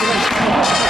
Congratulations.